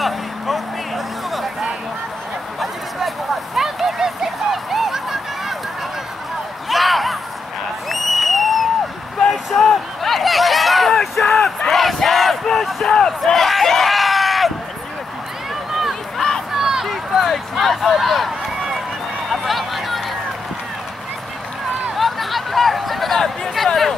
Get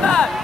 back!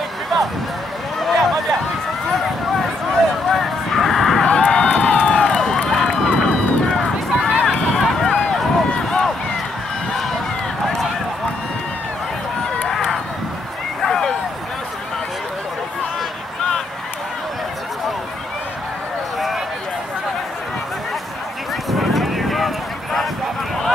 快点快点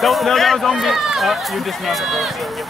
So, no, that was on me. Uh, you dismounted, bro. So you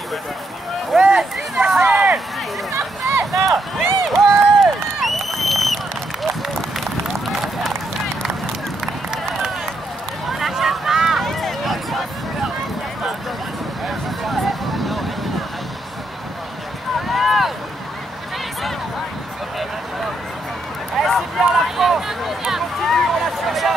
France On continue, on la cherche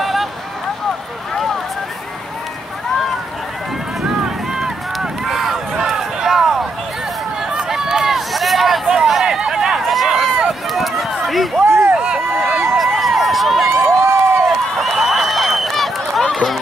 Current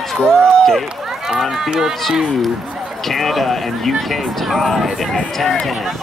score update on field two, Canada and UK tied at 10-10.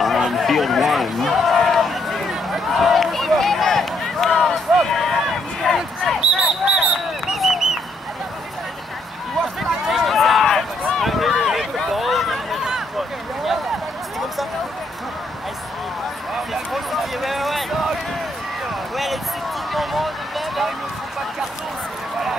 On field one,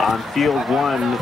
on field one,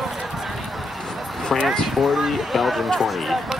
France 40, Belgium 20.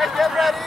Alright, get ready.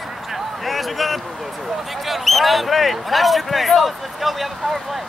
Guys, we got Power play. Lâche du. Let's go, we have a power play.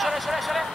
Chalet, chalet, chalet.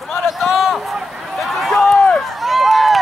Comment le temps C'est yours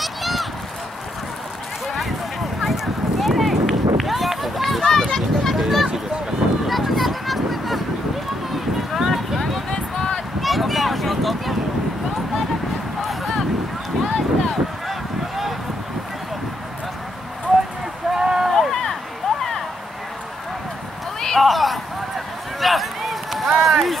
Nice.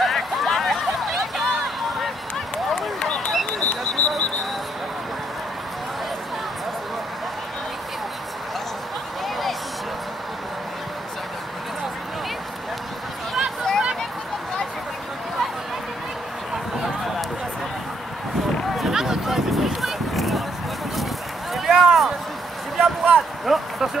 Attention.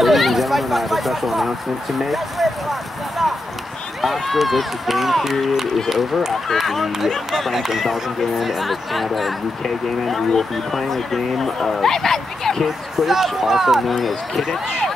Ladies and gentlemen, I have a special announcement to make. After this game period is over, after the French and Belgian game end and the Canada and UK game end, we will be playing a game of Kids Quidditch, also known as Kidditch,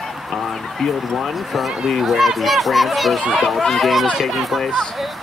Field 1, currently where the France versus Belgium game is taking place.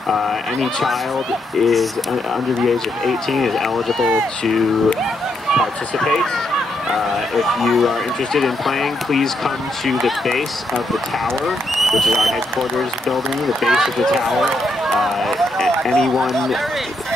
Uh, any child is uh, under the age of 18 is eligible to participate. Uh, if you are interested in playing, please come to the base of the tower, which is our headquarters building, the base of the tower. Uh, anyone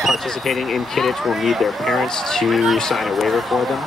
participating in Kidditch will need their parents to sign a waiver for them.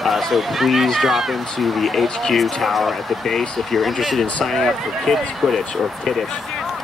Uh, so please drop into the HQ tower at the base if you're interested in signing up for Kids Quidditch or Kidditch.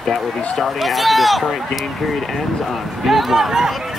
That will be starting after this current game period ends on Field 1.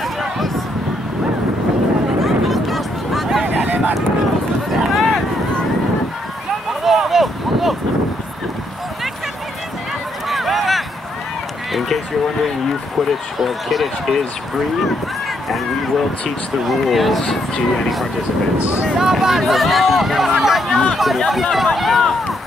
In case you're wondering, youth Quidditch or Kidditch is free, and we will teach the rules to any participants.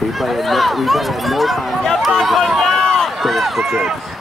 We play a no, we play a no contact version of Quidditch for kids.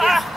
Go,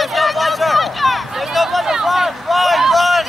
there's no, there's no pleasure. There's no pleasure. Run, run, run.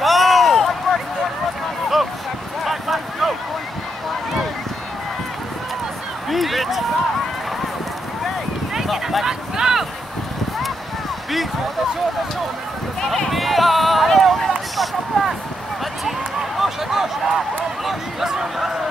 Go. Go. Back, back, go. Go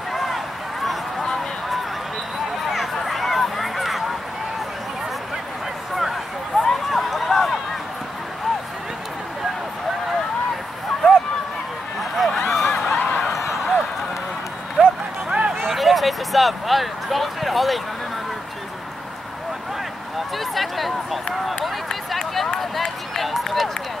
Only two seconds, and then you can switch again.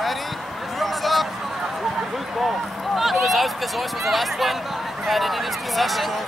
Ready? Rooms up. It was because ours was the last one. Had it in his possession.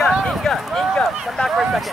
Inga, Inga, come back for a second.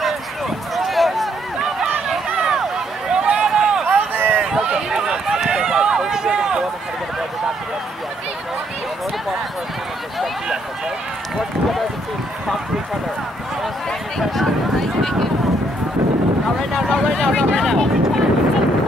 Not right now, not right now, not right now.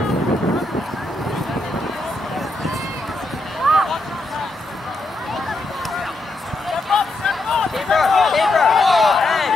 Keeper, keeper. Hey.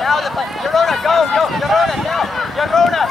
Now the play. Yorona, go, go. Yorona, now. Yorona,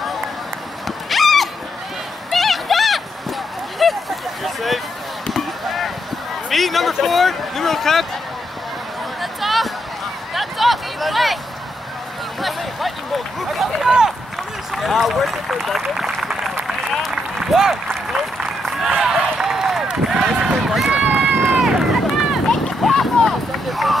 还是，还是，还是，没跨过。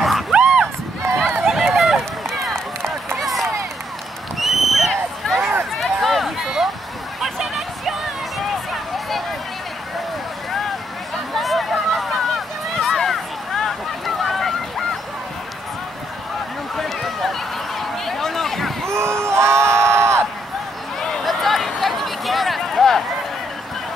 Ah!